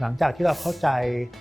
หลังจากที่เราเข้าใจ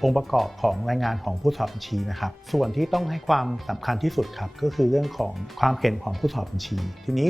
องค์ประกอบของรายงานของผู้สอบบัญชีนะครับ ส่วนที่ต้องให้ความสำคัญที่สุดครับก็คือเรื่องของความเห็นของผู้สอบบัญชี ทีนี้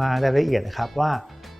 มารายละเอียดนะครับว่า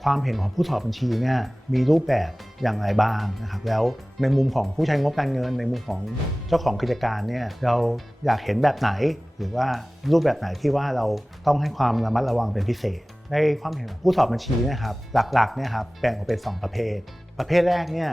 ความเห็นของผู้สอบบัญชีเนี่ยมีรูปแบบอย่างไรบ้างนะครับ แล้วในมุมของผู้ใช้งบการเงิน ในมุมของเจ้าของกิจการเนี่ยเราอยากเห็นแบบไหน หรือว่ารูปแบบไหนที่ว่าเราต้องให้ความระมัดระวังเป็นพิเศษ ในความเห็นของผู้สอบบัญชีนะครับ หลักๆเนี่ยครับแบ่งออกเป็น 2 ประเภท ประเภทแรกเนี่ย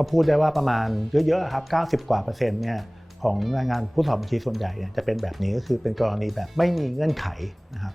ก็พูดได้ว่าประมาณเยอะๆครับ 90 กว่าเปอร์เซ็นต์เนี่ยของรายงานผู้สอบบัญชีส่วนใหญ่เนี่ยจะเป็นแบบนี้ก็คือเป็นกรณีแบบไม่มีเงื่อนไขนะครับ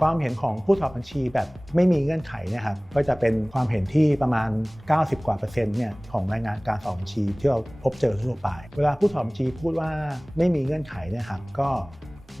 ความเห็นของผู้สอบบัญชีแบบไม่มีเงื่อนไขเนะครับก็จะเป็นความเห็นที่ประมาณ 90 กว่าเปอร์เซ็นต์เนี่ยของรายงานการสอบบัญชีที่เราพบเจอทั่วไป เวลาผู้สอบบัญชีพูดว่าไม่มีเงื่อนไขเนี่ยครับก็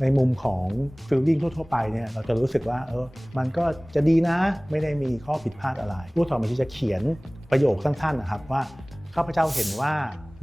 ในมุมของฟิลลิ่งทั่วๆไปเนี่ยเราจะรู้สึกว่าเออมันก็จะดีนะไม่ได้มีข้อผิดพลาดอะไร ผู้สอบบัญชีจะเขียนประโยคสั้นๆนะครับว่าข้าพเจ้าเห็นว่า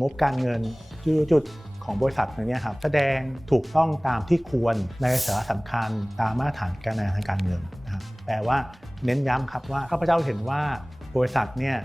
งบการเงินจุดๆของบริษัทนี้ครับแสดงถูกต้องตามที่ควรในสาระสำคัญตามมาตรฐานการงานทางการเงินนะครับแปลว่าเน้นย้ำครับว่าข้าพเจ้าเห็นว่าบริษัทเนี่ย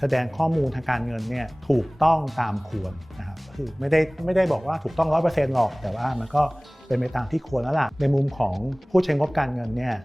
แสดงข้อมูลทางการเงินเนี่ยถูกต้องตามควรนะ คือไม่ได้ไม่ได้บอกว่าถูกต้องร้อยเปอร์เซ็นต์หรอก แต่ว่ามันก็เป็นไปตามที่ควรแล้วล่ะ ในมุมของผู้ใช้งบการเงินเนี่ย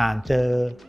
อ่านเจอ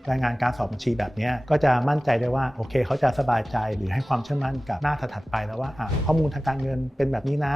รายงานการสอบบัญชีแบบนี้ก็จะมั่นใจได้ว่าโอเค เขาจะสบายใจหรือให้ความเชื่อมั่นกับหน้าถัดไปแล้วว่าข้อมูลทางการเงินเป็นแบบนี้นะ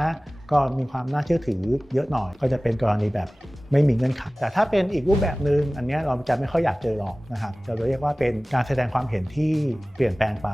ก็มีความน่าเชื่อถือเยอะหน่อย ก็จะเป็นกรณีแบบไม่มีเงื่อนไขแต่ถ้าเป็นอีกรูปแบบหนึ่งอันนี้เราจะไม่ค่อยอยากเจอหรอกนะครับเราจะเรียกว่าเป็นการแสดงความเห็นที่เปลี่ยนแปลงไป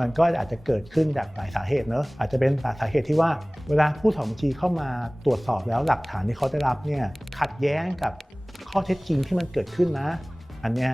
มันก็อาจจะเกิดขึ้นจากหลายสาเหตุเนอะอาจจะเป็นสาเหตุที่ว่าเวลาผู้สอบบัญชีเข้ามาตรวจสอบแล้วหลักฐานที่เขาได้รับเนี่ยขัดแย้งกับข้อเท็จจริงที่มันเกิดขึ้นนะ อันเนี้ย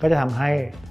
ก็จะทำให้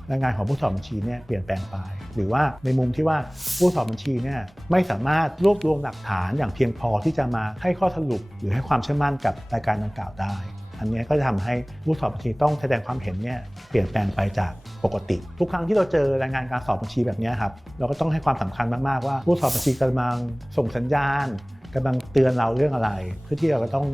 รายงานของผู้สอบบัญชีเนี่ยเปลี่ยนแปลงไป หรือว่าในมุมที่ว่าผู้สอบบัญชีเนี่ยไม่สามารถรวบรวมหลักฐานอย่างเพียงพอที่จะมาให้ข้อสรุปหรือให้ความเชื่อมั่นกับรายการดังกล่าวได้ อันนี้ก็จะทำให้ผู้สอบบัญชีต้องแสดงความเห็นเนี่ยเปลี่ยนแปลงไปจากปกติ ทุกครั้งที่เราเจอรายงานการสอบบัญชีแบบนี้ครับเราก็ต้องให้ความสำคัญมากๆว่า ผู้สอบบัญชีกำลังส่งสัญญาณกำลังเตือนเราเรื่องอะไร เพื่อที่เราจะต้อง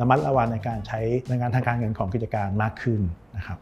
ระมัดระวังในการใช้รายงานทางการเงินของกิจการมากขึ้นนะครับ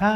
ถ้า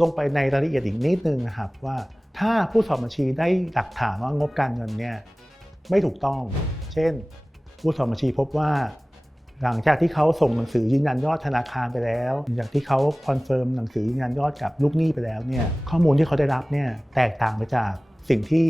ลงไปในรายละเอียดอีกนิดนึงนะครับว่าถ้าผู้สอบบัญชีได้หลักฐานว่างบการเงินเนี่ยไม่ถูกต้อง เช่น ผู้สอบบัญชีพบว่า หลังจากที่เขาส่งหนังสือยืนยันยอดธนาคารไปแล้วหลังจากที่เขาคอนเฟิร์มหนังสือยืนยันยอดกับลูกหนี้ไปแล้วเนี่ยข้อมูลที่เขาได้รับเนี่ยแตกต่างไปจากสิ่งที่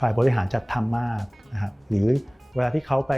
ฝ่ายบริหารจัดทำมากนะครับหรือเวลาที่เขาไป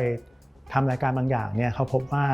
ทำรายการบางอย่างเนี่ยเขาพบว่า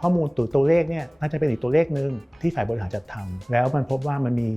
ข้อมูลตัวตัวเลขเนี่ยน่าจะเป็นอีกตัวเลขหนึ่งที่ฝ่ายบริหารจัดทำแล้วมันพบว่ามันมี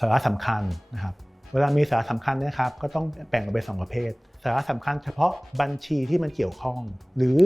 สาระสำคัญนะครับเวลามีสาระสำคัญนะครับก็ต้องแบ่งออกเป็นสองประเภท สาระสำคัญเฉพาะบัญชีที่มันเกี่ยวข้อง หรือ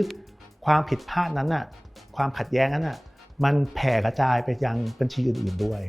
ความผิดพลาดนั้นน่ะความขัดแย้งนั้นน่ะมันแผ่กระจายไปยังบัญชีอื่นๆด้วย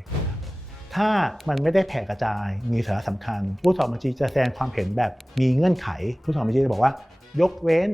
ถ้ามันไม่ได้แผ่กระจายมีสาระสำคัญ ผู้สอบบัญชีจะแสดงความเห็นแบบมีเงื่อนไข ผู้สอบบัญชีจะบอกว่า ยกเว้น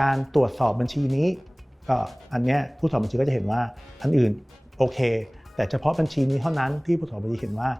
การตรวจสอบบัญชีนี้ ก็อันเนี้ยผู้สอบบัญชีก็จะเห็นว่าอันอื่นโอเค แต่เฉพาะบัญชีนี้เท่านั้นที่ผู้สอบบัญชีเห็นว่า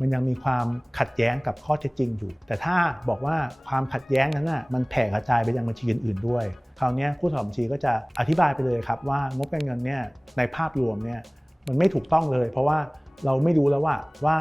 มันยังมีความขัดแย้งกับข้อเท็จจริงอยู่ แต่ถ้าบอกว่าความขัดแย้งนั้นน่ะมันแผ่กระจายไปยังบัญชีอื่นๆด้วย คราวนี้ผู้สอบบัญชีก็จะอธิบายไปเลยครับว่างบการเงินเนี่ยในภาพรวมเนี่ยมันไม่ถูกต้องเลย เพราะว่าเราไม่รู้แล้วว่าว่า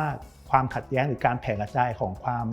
ความขัดแย้งหรือการแผ่กระจายของความ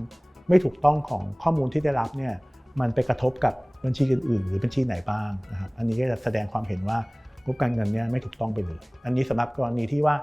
ไม่ถูกต้องของข้อมูลที่ได้รับเนี่ยมันไปกระทบกับบัญชีอื่นๆ หรือบัญชีไหนบ้างนะครับอันนี้ก็จะแสดงความเห็นว่างบการเงินเนี่ยไม่ถูกต้องไปเลย อันนี้สำหรับกรณีที่ว่า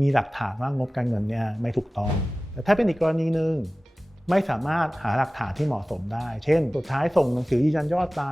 มีหลักฐานว่างบการเงินเนี่ยไม่ถูกต้อง แต่ถ้าเป็นอีกกรณีหนึ่งไม่สามารถหาหลักฐานที่เหมาะสมได้ เช่น สุดท้ายส่งหนังสือยืนยันยอดไป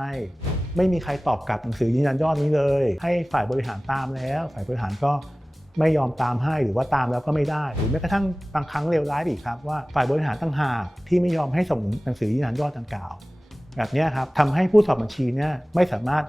ไม่มีใครตอบกลับหนังสือยืนยันยอดนี้เลย ให้ฝ่ายบริหารตามแล้ว ฝ่ายบริหารก็ไม่ยอมตามให้หรือว่าตามแล้วก็ไม่ได้ หรือแม้กระทั่งบางครั้งเลวร้ายอีกครับว่าฝ่ายบริหารตั้งหากที่ไม่ยอมให้ส่งหนังสือยืนยันยอดดังกล่าว แบบนี้ครับทำให้ผู้สอบบัญชีเนี่ยไม่สามารถ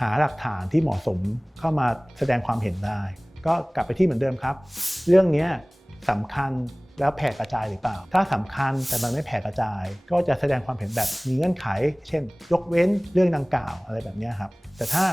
หาหลักฐานที่เหมาะสมเข้ามาแสดงความเห็นได้ ก็กลับไปที่เหมือนเดิมครับ เรื่องนี้สำคัญแล้วแผ่กระจายหรือเปล่า ถ้าสำคัญแต่มันไม่แผ่กระจาย ก็จะแสดงความเห็นแบบมีเงื่อนไข เช่น ยกเว้นเรื่องดังกล่าวอะไรแบบนี้ครับ แต่ถ้า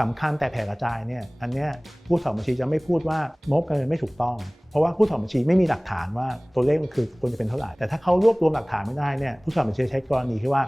สำคัญแต่แผ่กระจายเนี่ย อันเนี้ยผู้สอบบัญชีจะไม่พูดว่างบการเงินไม่ถูกต้อง เพราะว่าผู้สอบบัญชีไม่มีหลักฐานว่าตัวเลขมันคือควรจะเป็นเท่าไหร่ แต่ถ้าเขารวบรวมหลักฐานไม่ได้เนี่ย ผู้สอบบัญชีใช้กรณีที่ว่า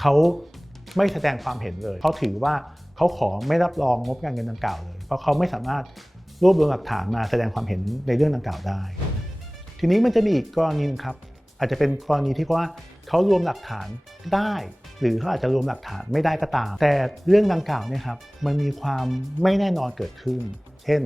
เขาไม่แสดงความเห็นเลย เขาถือว่าเขาขอไม่รับรองงบการเงินดังกล่าวเลย เพราะเขาไม่สามารถ รวบรวมหลักฐานมาแสดงความเห็นในเรื่องดังกล่าวได้ ทีนี้มันจะมีอีกกรณีนึงครับ อาจจะเป็นกรณีที่ว่าเขารวมหลักฐานได้ หรือเขาอาจจะรวมหลักฐานไม่ได้ก็ตาม แต่เรื่องดังกล่าวเนี่ยครับมันมีความไม่แน่นอนเกิดขึ้น เช่น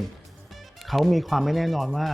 เขามีความไม่แน่นอนว่า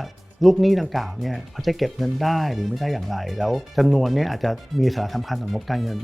ลูกหนี้ดังกล่าวเนี่ยเขาจะเก็บเงินได้หรือไม่ได้อย่างไร แล้วจำนวนเนี่ยอาจจะมีสาระสำคัญต่องบการเงิน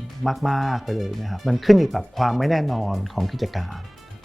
มาก ๆ ไปเลยนะครับมันขึ้นอยู่กับความไม่แน่นอนของกิจการ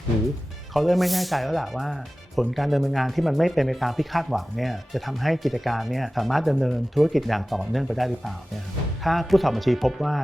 หรือเขาเริ่มไม่แน่ใจแล้วล่ะว่า ผลการดำเนินงานที่มันไม่เป็นไปตามที่คาดหวังเนี่ยจะทำให้กิจการเนี่ยสามารถดำเนินธุรกิจอย่างต่อเนื่องไปได้หรือเปล่าเนี่ยถ้าผู้สอบบัญชีพบว่า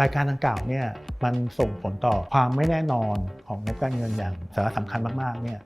รายการดังกล่าวเนี่ยมันส่งผลต่อความไม่แน่นอนของงบการเงินอย่างสาระสำคัญมากๆเนี่ย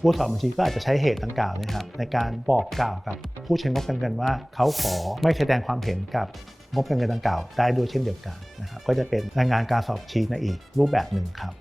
ผู้สอบบัญชีก็อาจจะใช้เหตุดังกล่าวเนยครับในการบอกกล่าวกับผู้ใช้งบการเงินว่า เขาขอไม่แสดงความเห็นกับงบการเงินดังกล่าวได้ด้วยเช่นเดียวกันนะครับก็จะเป็นรายงานการสอบชีในอีกรูปแบบหนึ่งครับ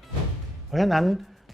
เพราะฉะนั้น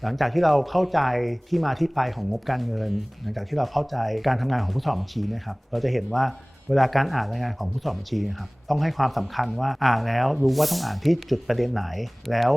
หลังจากที่เราเข้าใจที่มาที่ไปของงบการเงิน หลังจากที่เราเข้าใจการทำงานของผู้สอบบัญชีนะครับ เราจะเห็นว่าเวลาการอ่านรายงานของผู้สอบบัญชีนะครับต้องให้ความสำคัญว่าอ่านแล้วรู้ว่าต้องอ่านที่จุดประเด็นไหน แล้ว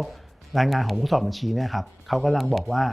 รายงานของผู้สอบบัญชีเนี่ยครับเขากำลังบอกว่า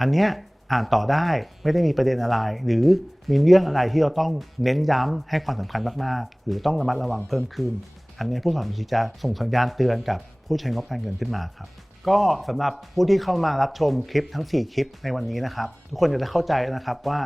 อันเนี้ยอ่านต่อได้ไม่ได้มีประเด็นอะไร หรือมีเรื่องอะไรที่เราต้องเน้นย้ำให้ความสำคัญมากๆ หรือต้องระมัดระวังเพิ่มขึ้น อันเนี้ยผู้สอบบัญชีจะส่งสัญญาณเตือนกับผู้ใช้งบการเงินขึ้นมาครับ ก็สำหรับผู้ที่เข้ามารับชมคลิปทั้ง 4 คลิปในวันนี้นะครับ ทุกคนจะได้เข้าใจนะครับว่า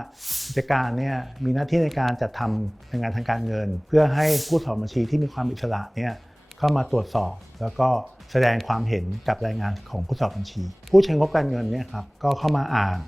กิจการเนี่ยมีหน้าที่ในการจัดทำรายงานทางการเงิน เพื่อให้ผู้สอบบัญชีที่มีความอิสระเนี่ยเข้ามาตรวจสอบ แล้วก็แสดงความเห็นกับรายงานของผู้สอบบัญชี ผู้ใช้งบการเงินเนี่ยครับก็เข้ามาอ่าน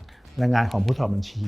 รายงานของผู้สอบบัญชี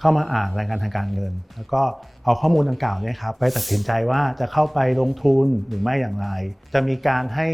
เข้ามาอ่านรายงานทางการเงิน แล้วก็เอาข้อมูลดังกล่าวเนี่ยครับไปตัดสินใจว่าจะเข้าไปลงทุนหรือไม่อย่างไร จะมีการให้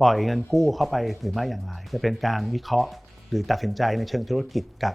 ปล่อยเงินกู้เข้าไปหรือไม่อย่างไร จะเป็นการวิเคราะห์ หรือตัดสินใจในเชิงธุรกิจกับ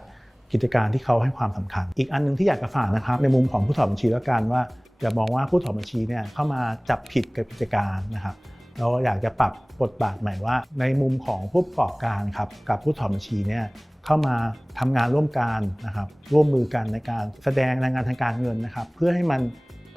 กิจการที่เขาให้ความสำคัญ อีกอันหนึงที่อยากจะฝากนะครับ ในมุมของผู้สอบบัญชีแล้วกันว่าอย่ามองว่าผู้สอบบัญชีเนี่ยเข้ามาจับผิดกับกิจการนะครับเราอยากจะปรับบทบาทใหม่ว่า ในมุมของผู้ประกอบการครับกับผู้สอบบัญชีเนี่ยเข้ามาทำงานร่วมกันนะครับร่วมมือกันในการแสดงรายงานทางการเงินนะครับ เพื่อให้มัน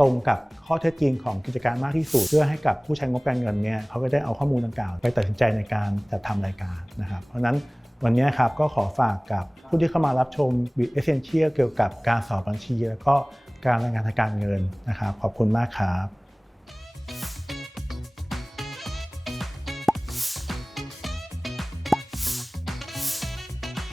ตรงกับข้อเท็จจริงของกิจการมากที่สุด เพื่อให้กับผู้ใช้งบการเงินเนี่ยเขาก็ได้เอาข้อมูลดังกล่าว ไปตัดสินใจในการจัดทำรายการนะครับ เพราะนั้นวันนี้ครับก็ขอฝากกับผู้ที่เข้ามารับชมบิดเอเซนเชียเกี่ยวกับการสอบบัญชี แล้วก็การรายงานทางการเงินนะครับขอบคุณมากครับ